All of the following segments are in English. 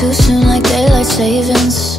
Too soon like daylight savings.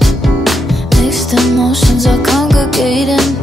Mixed emotions are congregating.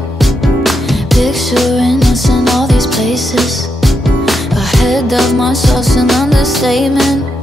Us in all these places. Ahead of myself's an understatement.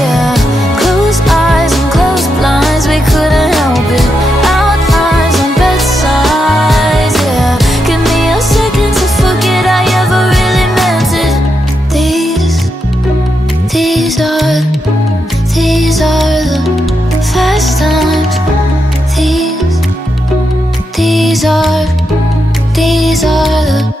nada.